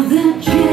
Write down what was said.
that you